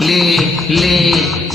లే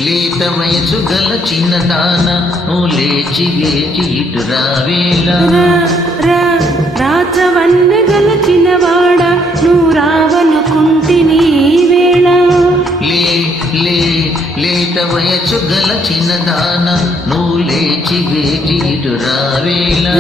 లేత వయసు గల చిన్నదాన నువ్వు లేచి లేచి ఇటు రావేలా. రా గల రాజవన్నె నువ్వు రావనుకుంటిని లేత వయసు గల చిన్నదాన నువ్వు లేచి లేచి ఇటు రావేలా.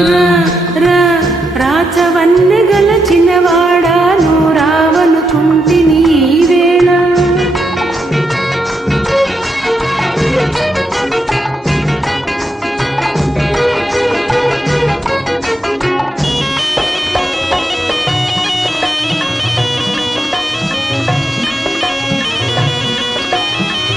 రాచవన్న గల చిన్నవా?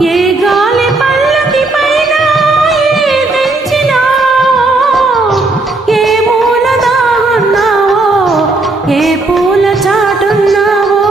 ఏ గాలి పల్లకి పైన ఏ తెంచినావో ఏ మూల దాగున్నావో ఏ పూల చాటున్నావో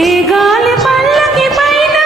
ఏ గాలి పల్లకి పైన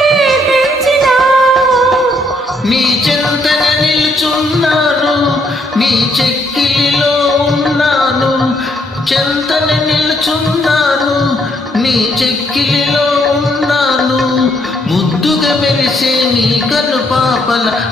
ఏ తెంచినావో నీ చెంతన నిల్చున్నాను నీ చెక్కిలిలో ఉన్నాను. చెంతన నిల్చున్నాను నీ చెక్కిలిలో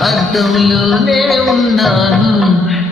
అద్దంలోనే ఉన్నాను.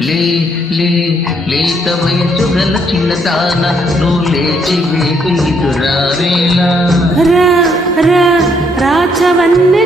లే లే లేత వయసు గల చిన్నదాన నువ్వు లేచి వేగు ఇటు రావేలా రా రా రాచవన్నె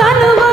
கருவா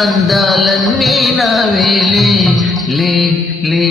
అందాలన్నీ నావేలే లే లే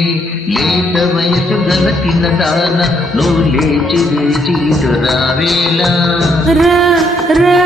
లేత వయసు గలటిన దాన నువ్వు లేచి లేచి ఇటు రావేలా రా రా